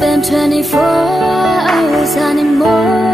spend 24 hours anymore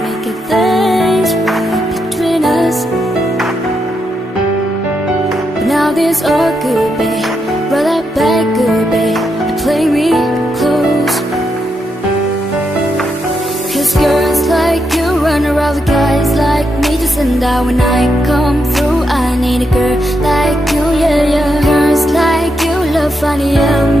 when I come through I need a girl like you, yeah, yeah. Girls like you love funny, yeah.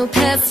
no path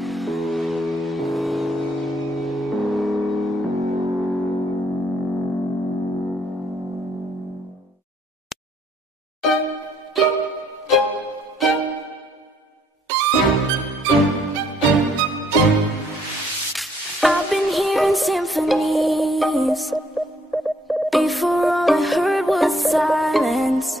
Before all I heard was silence.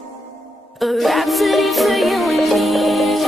A rhapsody for you and me.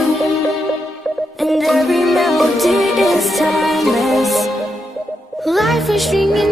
And every melody is timeless. Life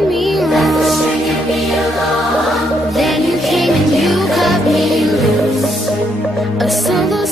me Life was stringing me along. Then you came and you cut me loose. A solo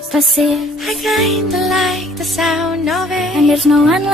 help. I kinda like the sound of it. And there's no one like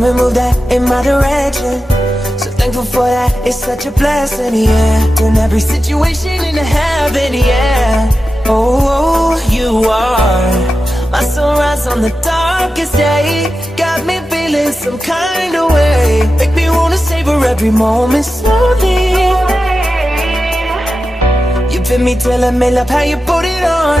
Till I love how you put it on.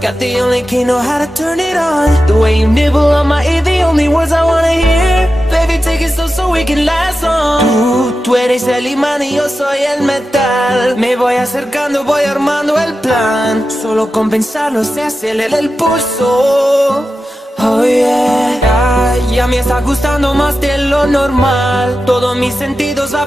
Got the only key, know how to turn it on. The way you nibble on my ear, the only words I wanna hear. Baby, take it slow so we can last on. Tú, tú eres el imán y yo soy el metal. Me voy acercando, voy armando el plan. Solo con pensarlo se acelera el pulso. Oh yeah, ya, me está gustando más de lo normal. Todos mis sentidos va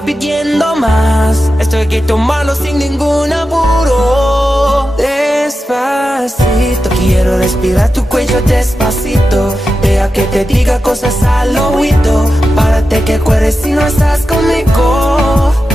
pidiendo más. Esto hay que tomarlo sin ningún apuro. Despacito, quiero respirar tu cuello despacito. Deja que te diga cosas al oído. Párate que acuerdes si no estás conmigo.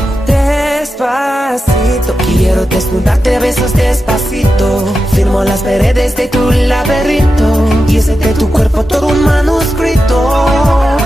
Quiero desnudarte besos despacito. Firmo las paredes de tu laberinto y ese de tu cuerpo todo un manuscrito.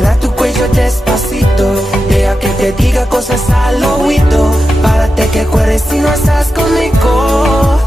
Respirar tu cuello despacito. Deja que te diga cosas al oído. Párate que acuerdes si no estás conmigo.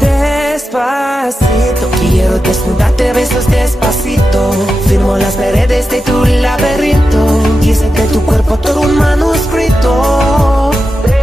Despacito, quiero desnudarte besos despacito. Firmo las paredes de tu laberinto y ese de tu cuerpo todo un manuscrito. Despacito.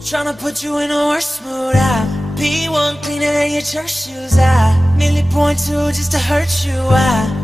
Tryna put you in a worse mood, I P1 cleaner than your church shoes, I Nearly point two just to hurt you, I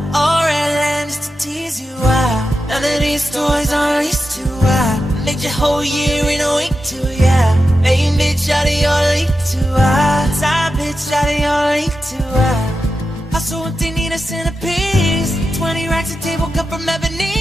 land just to tease you, I None of these toys are used to, I Made your whole year in a week too, yeah. Main bitch out of your league too, I Side bitch out of your league too, I Also if they need a centerpiece. 20 racks of table cut from ebony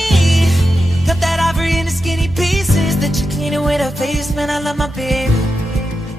Cut that ivory into skinny pieces That you clean it with a face, man, I love my baby.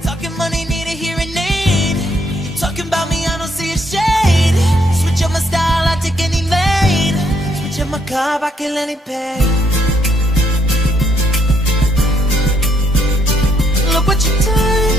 Talking money, hear a name. Talking about me, I don't see a shade. Switch up my style, I take any lane. Switch up my car, I kill any pain. Look what you've done.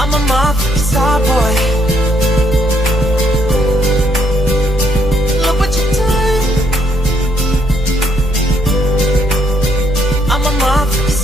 I'm a motherfucking star boy.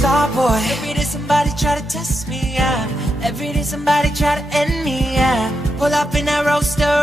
Star boy. Every day somebody try to test me, out. Every day somebody try to end me, out. Pull up in that roaster,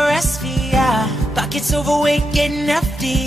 yeah. Pockets overweight, getting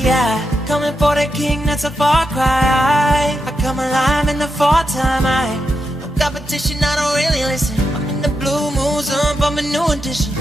yeah. Coming for the king, that's a far cry. I come alive in the fall time, I. No competition, I don't really listen. I'm in the blue moon zone, I'm a new edition.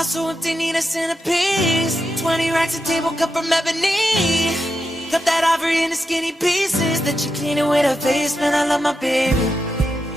I saw if they need a centerpiece 20 racks a table cut from ebony Cut that ivory into skinny pieces That you clean it with a face, man, I love my baby.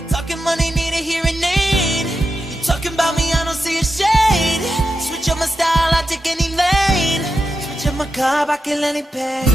Talking money, need a hearing aid. You talking about me, I don't see a shade. Switch up my style, I take any lane. Switch up my car, I kill any pain.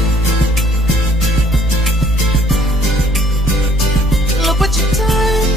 Look what you done.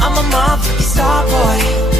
I'm a motherfucking star boy.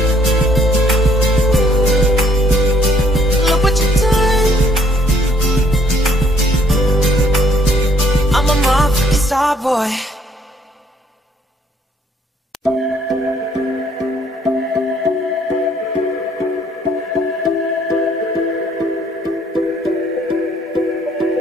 Motherfucking star boy.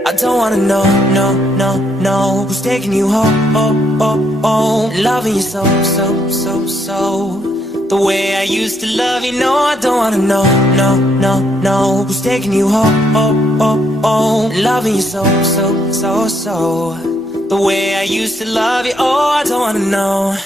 I don't wanna know, no, no, no Who's taking you home, oh, oh, oh Loving you so, so, so, so. The way I used to love you, no I don't wanna know, no, no, no Who's taking you home, oh, oh, oh Loving you so, so, so, so The way I used to love you, oh I don't wanna know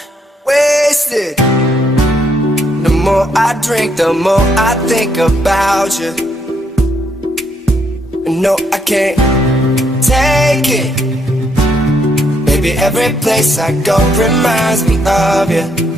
wasted. The more I drink, the more I think about you. No, I can't take it. Baby, every place I go reminds me of you.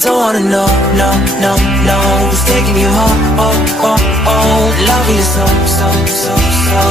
Don't wanna know, no, no, no Who's taking you home, oh, oh, oh Loving you so, so, so, so.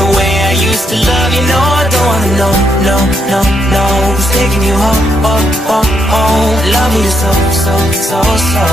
The way I used to love you, no I don't wanna know, no, no, no Who's taking you home, oh, oh, oh Loving you so, so, so, so.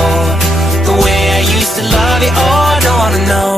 The way I used to love you, oh I don't wanna know.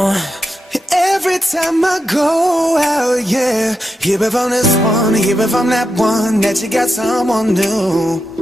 Every time I go out, yeah, hear it from this one, hear it from that one, that you got someone new.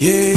Yeah,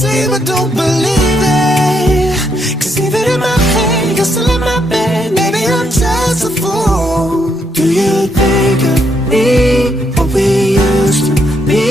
say but don't believe it. Cause even in my head, you're still in my bed. Maybe I'm just a fool. Do you think of me? What we used to be?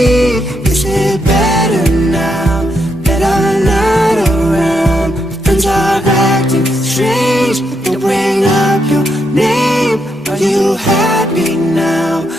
Is it better now that I'm not around? Friends are acting strange. They bring up your name. Are you happy now?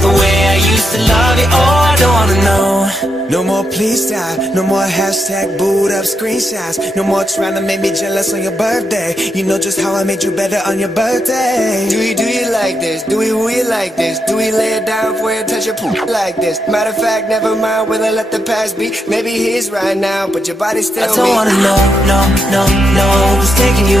The way I used to love you, oh I don't wanna know No more please stop, no more hashtag boot up screenshots No more trying to make me jealous on your birthday You know just how I made you better on your birthday Do we do you like this? Do we we like this? Do we lay it down for you touch your poop like this? Matter of fact, never mind whether I let the past be. Maybe he's right now, but your body still I don't me. wanna know, no, no, no Who's taking you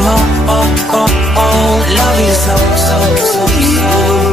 home, oh, oh, oh Loving you so, so, so, so The way I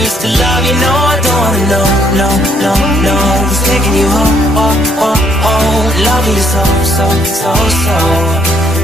used to love you, no I don't wanna know, no, no, no. Who's taking you home, oh, oh, oh. Loving you so, so, so, so.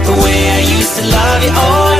The way I used to love you, oh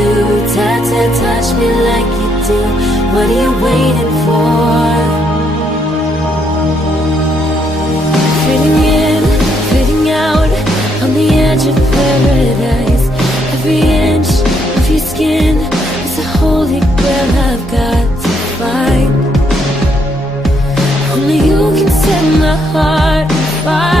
heart.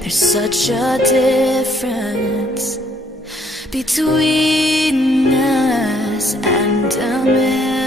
There's such a difference between us and a man.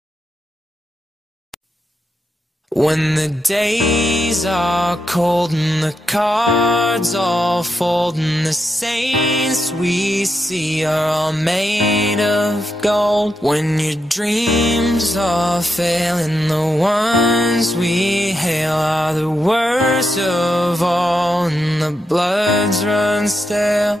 The days are cold and the cards all fold and the saints we see are all made of gold. When your dreams are failing, the ones we hail are the worst of all and the bloods run stale.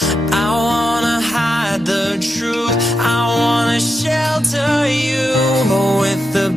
I wanna hide the truth. I wanna shelter you. But with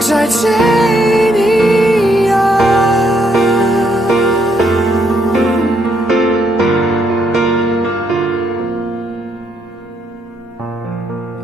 titanium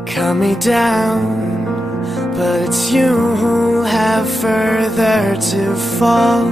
Cut me down But it's you who have further to fall.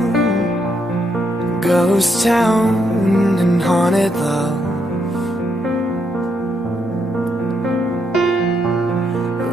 Ghost town and haunted love.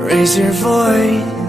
Raise your voice.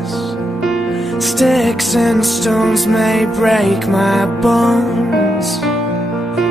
Sticks and stones may break my bones.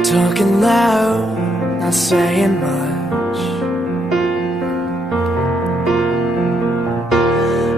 Talking loud, not saying much.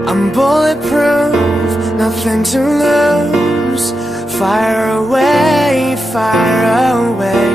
I'm bulletproof, nothing to lose. Fire away, fire away.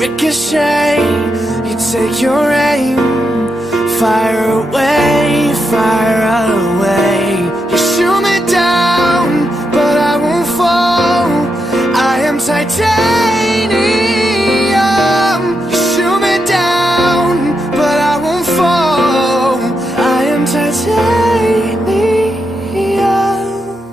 Ricochet, you take your aim. Fire away, fire away. 再见。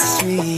Crowded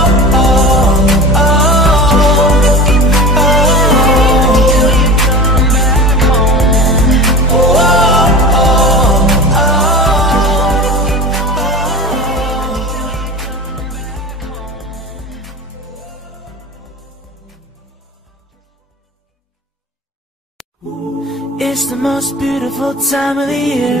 It's the most beautiful time of the year.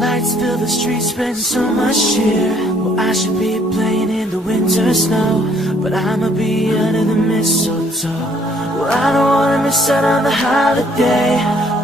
Lights fill the streets, spreading so much cheer. Well, I should be playing in the winter snow, but I'ma be under the mistletoe. Well, I don't wanna miss out on the holiday,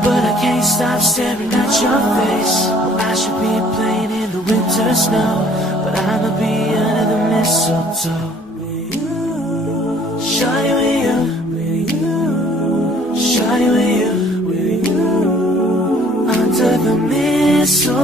but I can't stop staring at your face. Well, I should be playing in the winter snow, but I'ma be under the mistletoe. With you,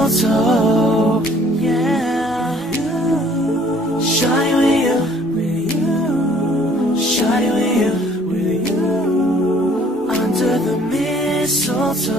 mistletoe. Yeah, shawty with you, shawty with you, under the mistletoe.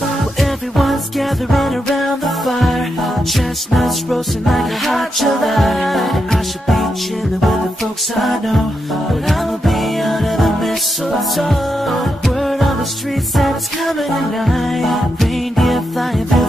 Well, everyone's gathering around the fire. Chestnuts roasting like a hot July. I should be chilling with the folks I know, but I'ma be under the mistletoe.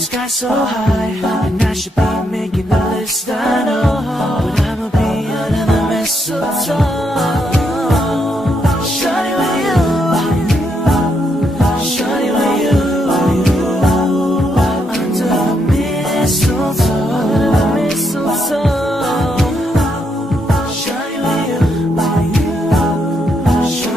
Sky so high, and I should be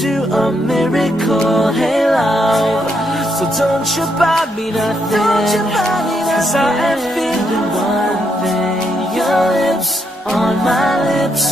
to a miracle? Hey, love. So don't you buy me nothing. Buy me nothing. Cause I am feeling one thing. Your lips on my lips.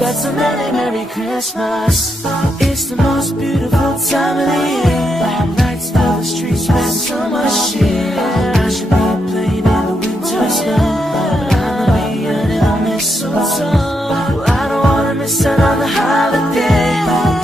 That's a Merry, Merry Christmas. It's the most beautiful time of the year. Lights fill the streets, with so much cheer. I should be playing in the winter snow. But I'ma be under the mistletoe. Well, I don't wanna miss out on the holiday.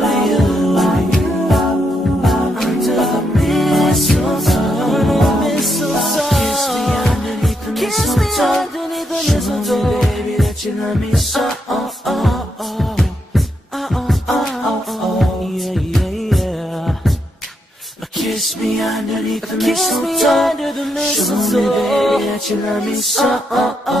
You love me so. Oh, oh.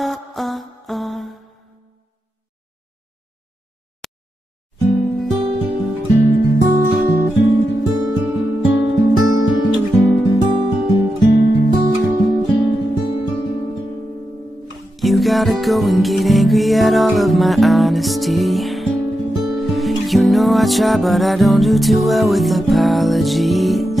I try, but I don't do too well with apologies.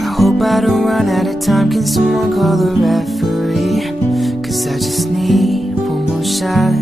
I hope I don't run out of time. Can someone call the referee? Cause I just need one more shot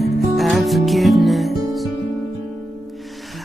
at forgiveness.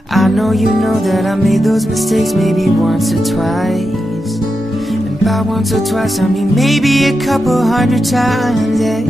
I know you know that I made those mistakes maybe once or twice. And by once or twice, I mean maybe a couple hundred times, yeah.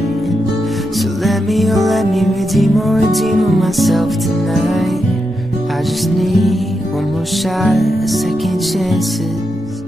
So let me, oh let me redeem or redeem myself tonight I just need one more shot, a second chances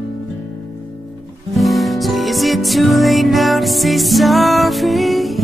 So is it too late now to say sorry?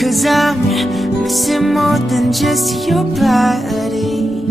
Cause I'm missing more than just your body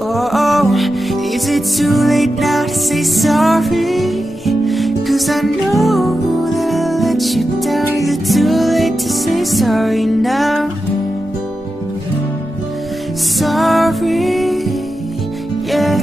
Oh, oh, is it too late now to say sorry? Cause I know that I let you down Is it too late to say sorry now? Sorry, yeah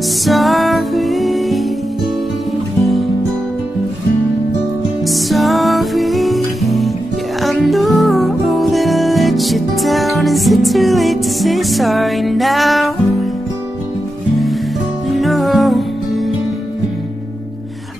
Sorry Sorry, yeah I know that I let you down Is it too late to say sorry now? No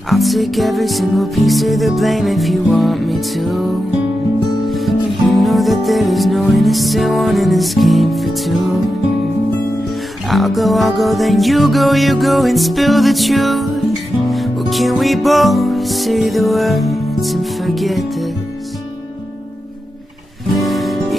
I'll take every single piece of the blame if you want me to. You know that there is no innocent one in this game for two. I'll go, I'll go, then you go, you go and spill the truth. Or can we both say the words and forget this?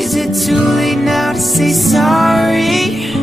Is it too late now to say sorry?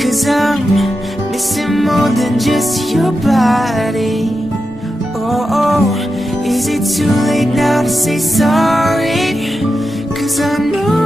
Cause I'm missing more than just your body. Oh, oh, is it too late now to say sorry? Cause I know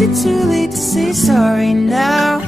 is it too late to say sorry now?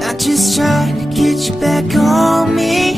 Not just trying to get you back on me.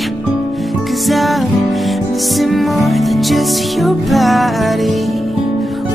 Cause I'm missing more than just your body.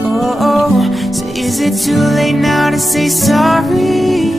Oh, oh, so is it too late now to say sorry?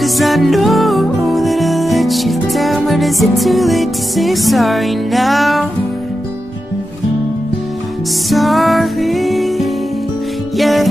Cause I know that I let you down, but is it too late to say sorry now? Sorry, yeah.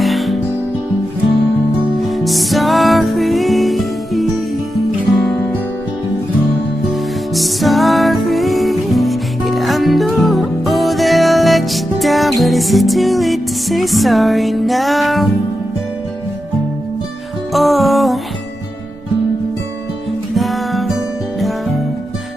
Is it too late to say sorry now? Oh. Now, now,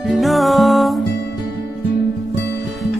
no.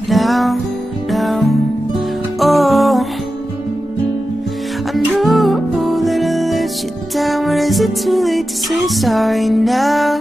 Now, now, oh. I know that I let you down, but is it too late to say sorry now?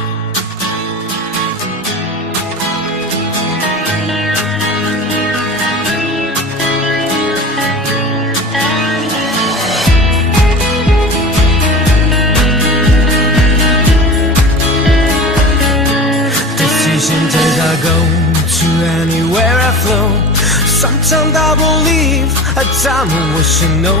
Should know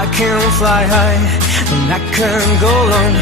I can fly high and I can go long.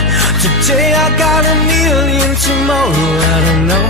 Today I got a million, tomorrow I don't know.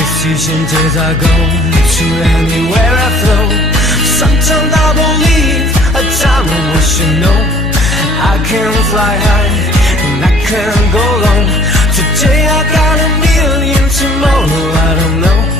Decisions as I go to anywhere I flow. Sometimes I believe a time when we should know. I can fly high and I can go long. Today I got a million, tomorrow I don't know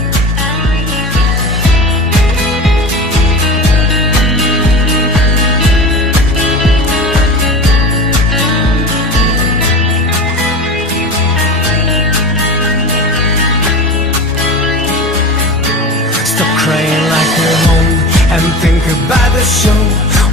and think about the show.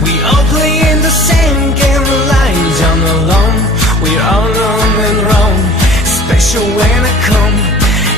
We all play in the same game, lying down alone. We're all known and wrong, special when I come.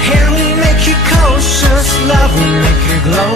Here we make you cautious, love will make you glow.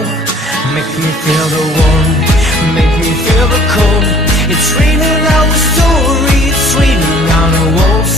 Make me feel the warmth, make me feel the cold. It's raining our story, it's raining on the walls.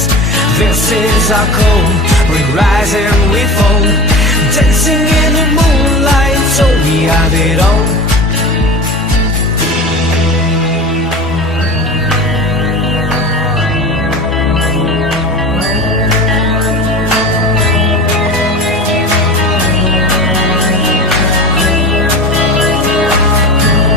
This is our call, we rise and we fall. Dancing in the moonlight, so we have it all.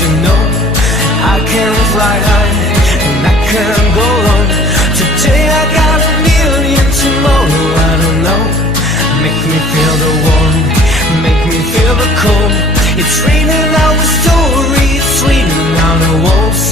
Should know I can fly high and I can go long. Today I got a million, tomorrow I don't know. Make me feel the warmth, make me feel the cold. It's raining our story, it's raining on the walls.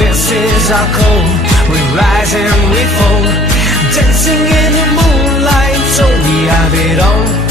This is our call, we rise and we fall. Dancing in the moonlight, so we have it all.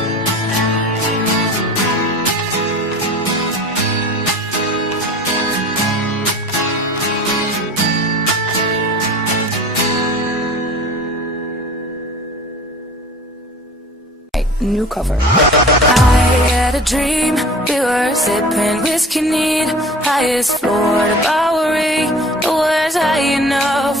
Dream. We were sipping whiskey neat. Highest floor to Bowery. The words high enough.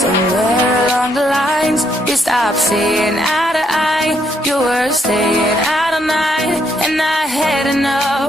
Somewhere along the lines, you stopped seeing eye to eye. You were staying out of night, and I had enough.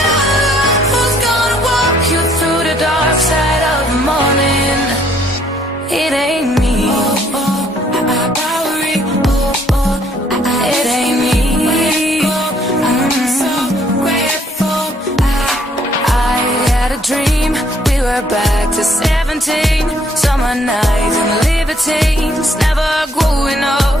Back to 17. Summer nights and libertines. Never growing up.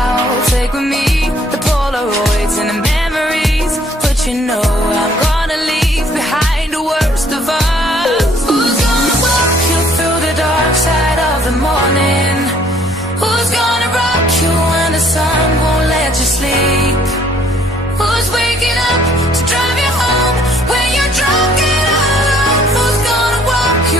I'll take with me the Polaroids and the memories. But you know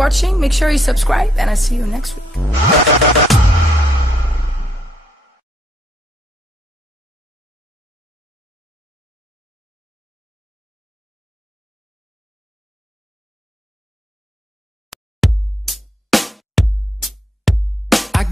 watching. Make sure you subscribe, and I see you next week.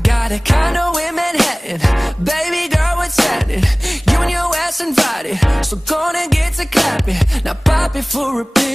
got a condo in Manhattan Baby girl, what's happening? You and your ass invited So get to clapping Now pop it for a bit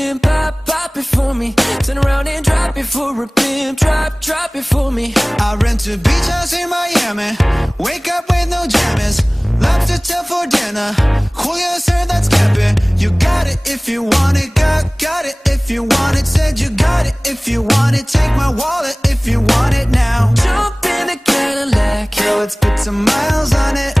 Drop, drop it for me. I rent a beach house in Miami. Wake up with no jammies. Lobster tail for dinner. Cool yes sir, that's camping You got it if you want it Got, got it if you want it. Said you got it if you want it. Take my wallet if you want it now. Jump in a Cadillac. Girl, let's put some miles on it.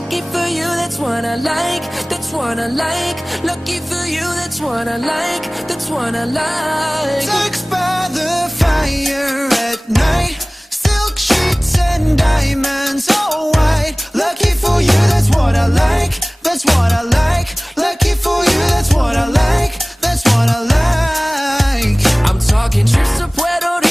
Lucky for you, that's what I like, that's what I like. Lucky for you, that's what I like, that's what I like. Sex by the fire at night, silk sheets and diamonds, all white. Lucky for you, that's what I like, that's what I like. Lucky for you, that's what I like.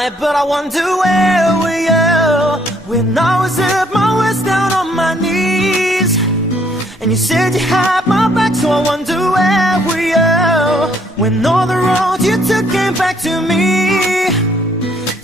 night, but I wonder where were you when I was at my worst, down on my knees. And you said you had my back, so I wonder where were you when all the road you took came back to me.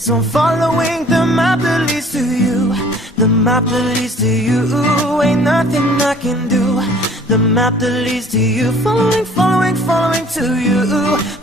So I'm following the map that leads to you, the map that leads to you. Ain't nothing I can do. The map that leads to you. Following, following, following to you.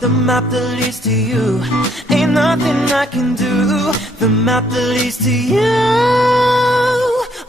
The map that leads to you. Ain't nothing I can do. The map that leads to you.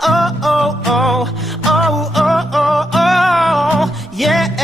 Oh, oh, oh. Oh, oh, oh, oh. Yeah.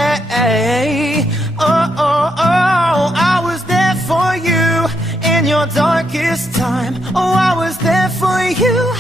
Oh, oh, oh. I was there for you in your darkest time. Oh, I was there for you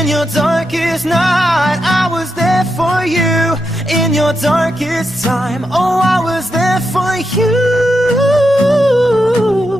in your darkest night. I was there for you in your darkest time. Oh, I was there for you.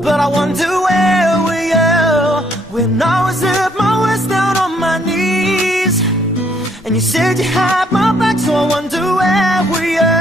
But I wonder where were you when I was at my worst down on my knees. And you said you had my back, so I wonder where were you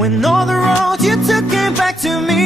when all the roads you took came back to me.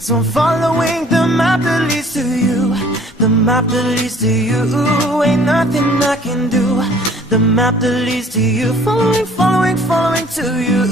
So I'm following the map that leads to you. The map that leads to you. Ain't nothing I can do. The map that leads to you. Following, following, following to you.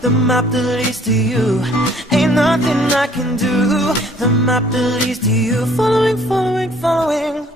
The map that leads to you. Ain't nothing I can do. The map that leads to you. Following, following, following.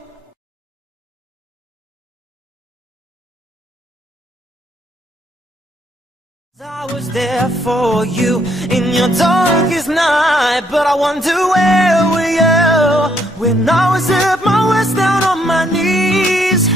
I was there for you in your darkest night, but I wonder where were you when I was at my worst down on my knees.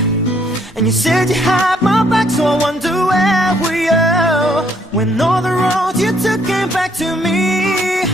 And you said you had my back, so I wonder where were you when all the roads you took came back to me.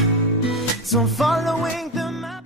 So I'm following the map.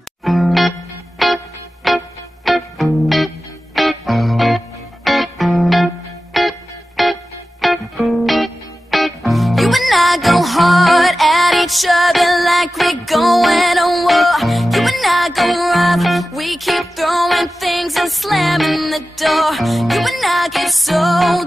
Other like we're going to war. You and I go rough, we keep throwing things and slamming the door. You and I get so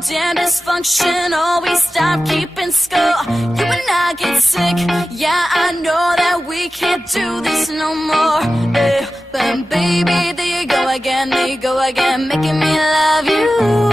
damn dysfunctional, we stop keeping score. You and I get sick, yeah, I know that we can't do this no more. Eh, but baby, there you go again, there you go again, making me love you.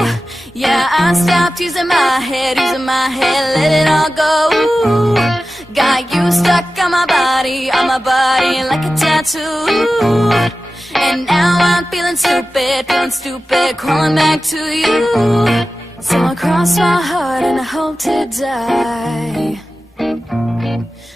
Yeah, I stopped using my head, using my head, let it all go. Got you stuck on my body, on my body like a tattoo. And now I'm feeling stupid, feeling stupid, crawling back to you. So I cross my heart and I hope to die.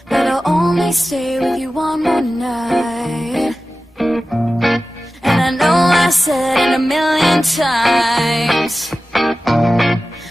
But I'll only stay with you one more night. And I know I said it a million times.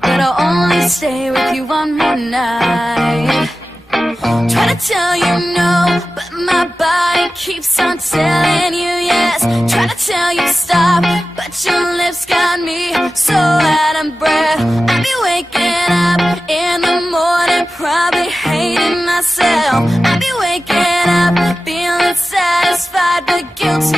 But I'll only stay with you one more night. Try to tell you no, but my body keeps on telling you yes. Try to tell you stop, but your lips got me so out of breath. I be waking up in the morning, probably hating myself. I be waking up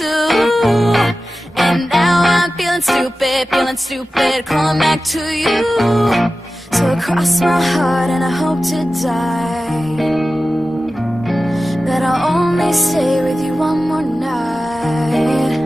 tattoo. And now I'm feeling stupid, feeling stupid, calling back to you. So I cross my heart and I hope to die. That I'll only stay with you one more night.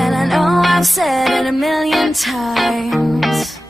And I know I've said it a million times.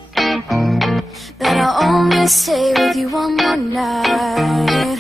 That I'll only stay with you one more night.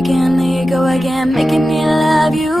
Again, there you go again, making me love you.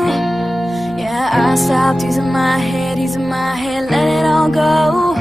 Yeah, I stopped using my head, using my head, let it all go.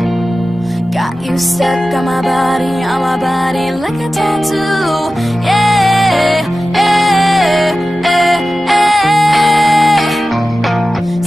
Got you stuck on my body, on my body like a tattoo. Yeah, yeah, yeah, yeah.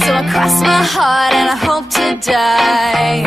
So I cross my heart and I hope to die.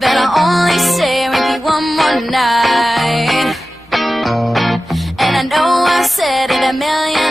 That I'll only stay with you one more night.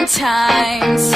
Times.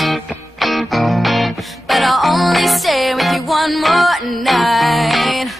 But I'll only stay with you one more night.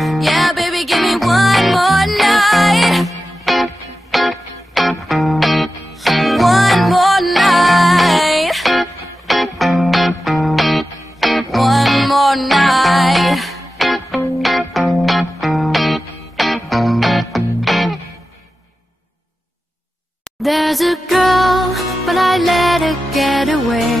There's a girl, but I let her get away.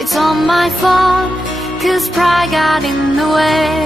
It's all my fault, cause pride got in the way.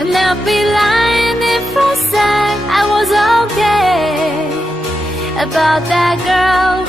And I'd be lying if I said I was okay about that girl,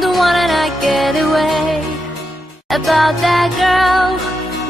the one that I get away. About that girl,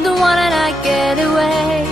the one that I get away.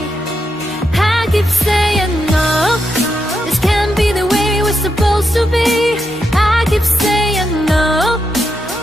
I keep saying no, this can't be the way we're supposed to be. I keep saying no,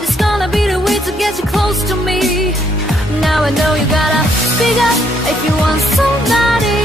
this gonna be the way to get you close to me. Now I know you gotta speak up if you want somebody.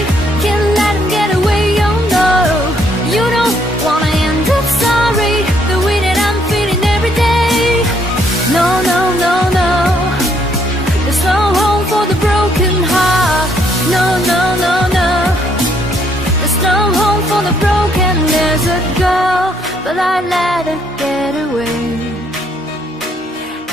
Can't let him get away, but I let her get away.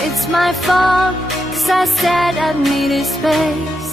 It's my fault, cause I said I needed space.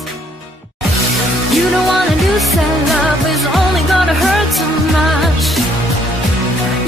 You don't wanna lose that love, it's only gonna hurt too much.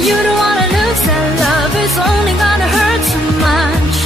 You don't wanna lose that love, it's only gonna hurt too much.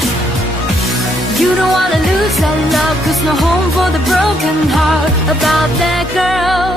You don't wanna lose that love, cause no home for the broken heart. About that girl,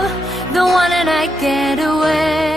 the one that I get away.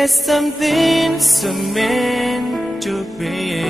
There's something so meant to be,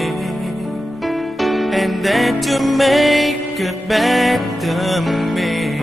and that to make a better me.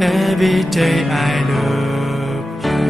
Every day I love you.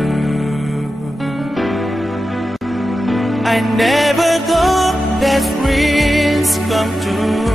I never thought that dreams come true.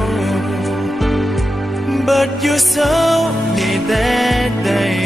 But you saw me that day.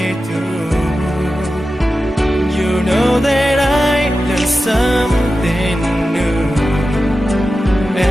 Know that I learn something new.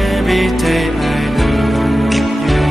Every day I love you.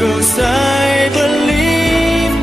Cause I believe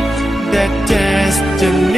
that destiny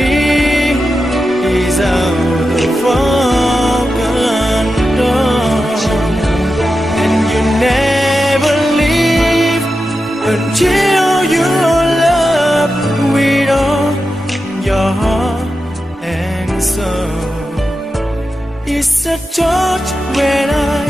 Touch when I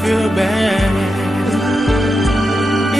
feel bad.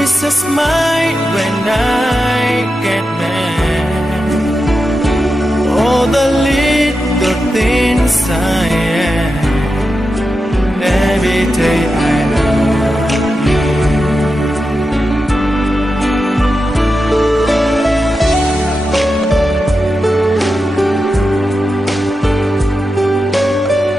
It's a smile when I get mad. All the little things I am every day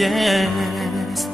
yes?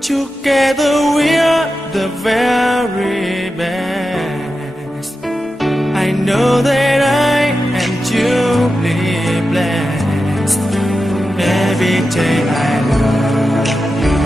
Together we are the very best. I know that I am truly blessed. Every day I love you.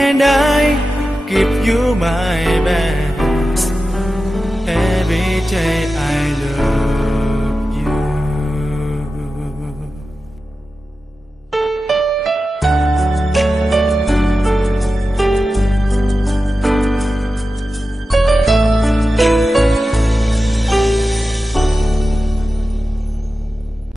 And I give you my best.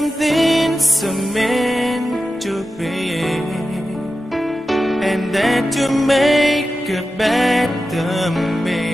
Something so meant to be, and that to make a better me.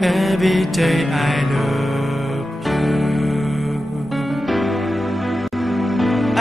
Every day I love you.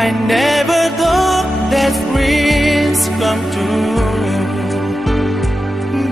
I never thought that dreams come true.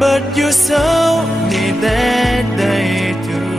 But you saw me that day too.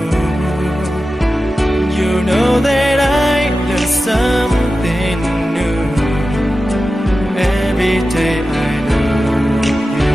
You know that I something new. Every day I love you.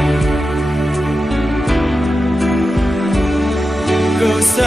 Cause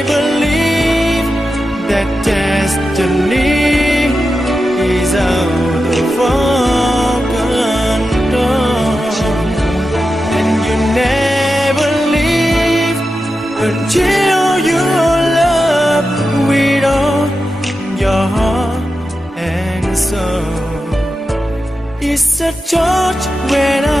a when I